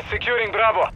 is securing Bravo.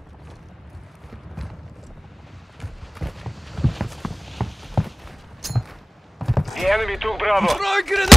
The enemy took Bravo. Throw grenade!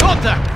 Contact!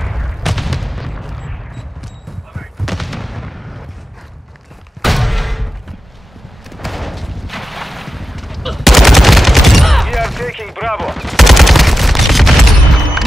We are taking Bravo.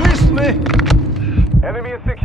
Missed me! Enemy is securing.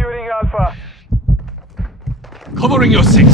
Covering your six.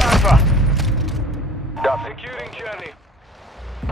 Alpha. Securing Charlie.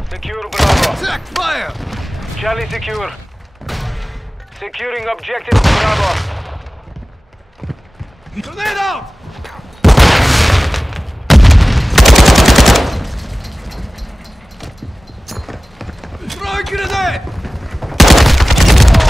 Secure Bravo. Attack fire! Charlie secure. Securing objective Bravo. Grenade out! Throw a grenade!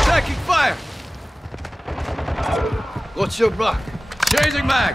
Attacking fire! What's your back? Changing mag!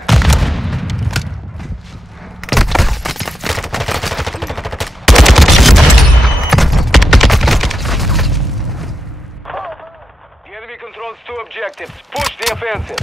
The enemy controls two objectives. Push the offensive.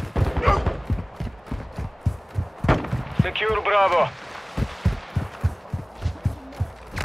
Secure Bravo.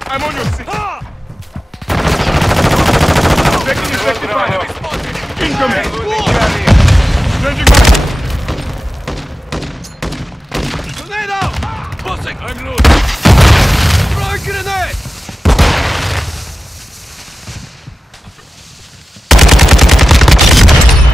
I'm on your six. Taking effective Bravo. fire. Incoming. Losing Charlie. Changing back. Grenade out! Pushing! I'm loose! Throw a grenade!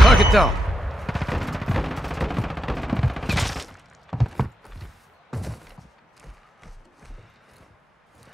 Target down.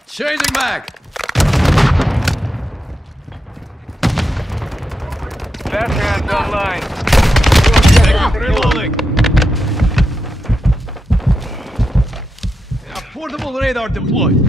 Changing mag! Fast hands online. Reloading! Yeah, portable radar deployed.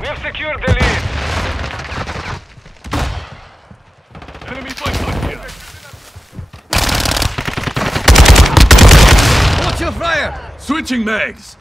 We have secured the lead. Enemy flashlight here. Watch your fire! Switching mags.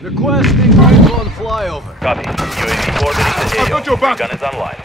Requesting recon flyover. Copy. UAV orbiting ah, the I've got your back. Gun is online.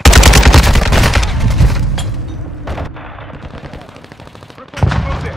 Target.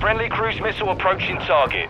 Friendly cruise missile approaching target.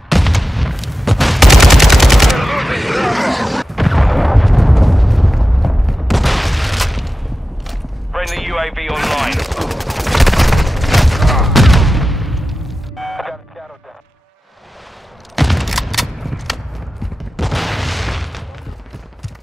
UAV online.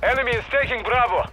Enemy is taking Bravo.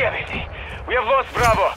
It. We have lost Bravo.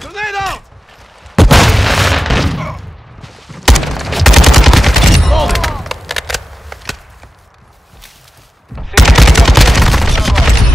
Grenade out!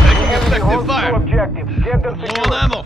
Taking effective fire. Objectives. Get them ammo.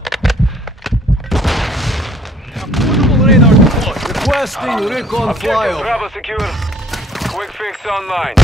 Yeah, radar deployed. Requesting recon Objective Bravo secure. Quick fix online.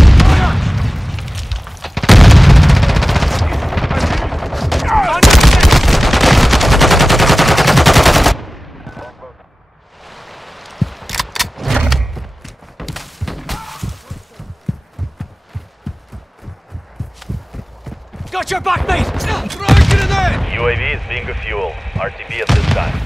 Got your back, mate! Throw a grenade! UAV is being refueled. RTB at this time.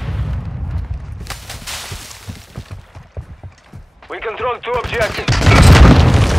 We control two objectives.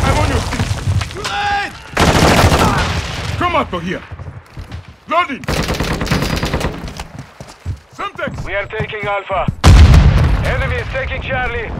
I'm on your six. Grenade! Come up here. Loading. Semtex. We are taking Alpha. Enemy is taking Charlie.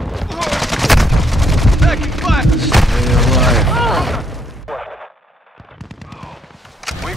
Taking fire! We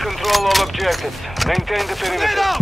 control all objectives. Maintain the perimeter.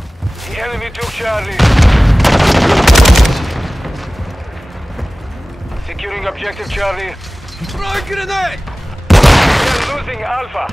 The enemy took Charlie. Securing objective Charlie. Throw a grenade! We are losing Alpha.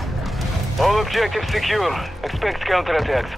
All objectives secure. Expect counterattacks.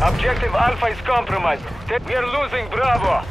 Objective Alpha is compromised. We are losing Bravo.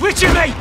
Which your mate!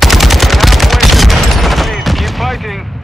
Halfway to mission complete. Keep fighting.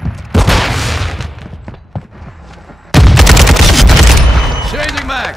Changing mag!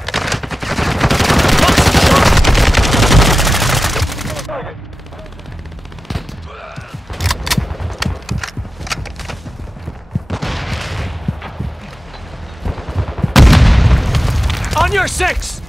On your six!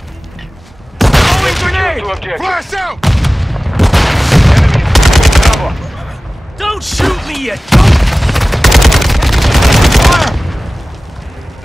Throwing grenade! Two objectives. Flash out! Enemies Don't shoot me yet! Don't! Fire!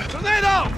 Tornado!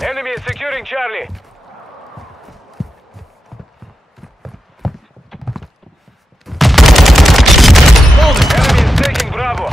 Enemy is securing Charlie. Taking Bravo.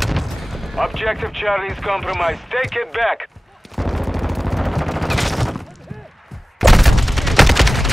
Objective Charlie is compromised. Take it back.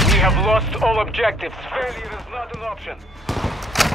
We have lost all objectives. Failure is not an option.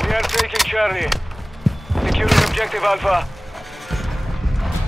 We are taking Charlie. Securing objective Alpha.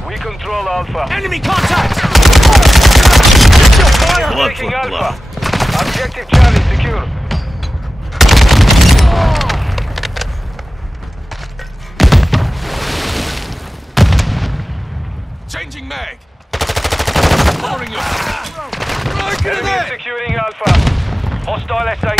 We control Alpha. Enemy contact! We are Blood taking for Alpha. Objective Charlie secure. Changing mag! Lowering your... Throw a Enemy securing Alpha. Hostile SAE.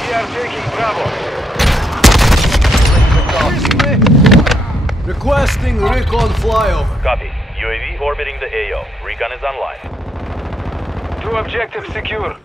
We are taking Bravo. Requesting recon flyover. Copy. UAV orbiting the AO. Recon is online. Two objectives secure.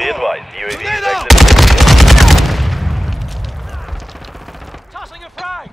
Be advised, UAV is Tornado! exiting the AO. Tossing a frag!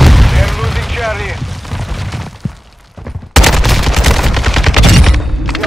We are losing Charlie.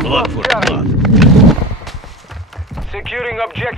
Blood for blood.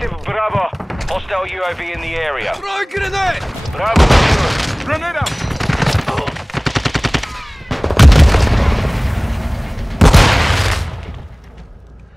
Securing Bravo. Hostile UAV in the area. Throw a grenade! Bravo. Grenade out!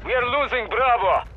We are losing Bravo.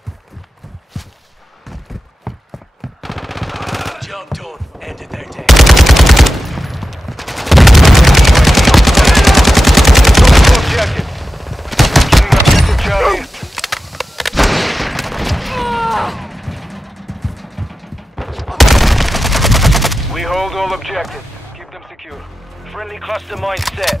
Hold all objectives. Keep them secure. Friendly cluster mine set.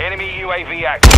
Enemy UAV active.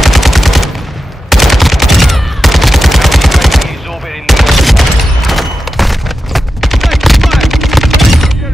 UAV is orbiting the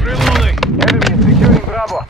Reloading! Enemy is securing Bravo.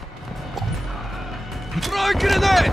Throw a grenade!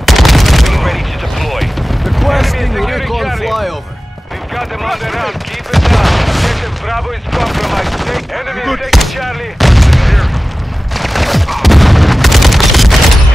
Being ready to deploy. Requesting recon Charlie. flyover. We've got them on the run. Keep it down. Objective Bravo is compromised. Take enemy is taking Charlie.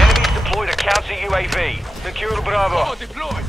Enemies deployed a counter UAV. Secure Bravo. Oh, deployed!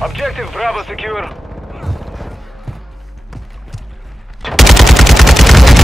Objective Bravo secure.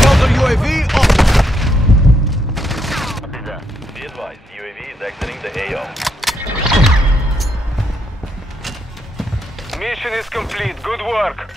Counter UAV up. Oh. Be advised, UAV is exiting the AO. Mission is complete. Good work.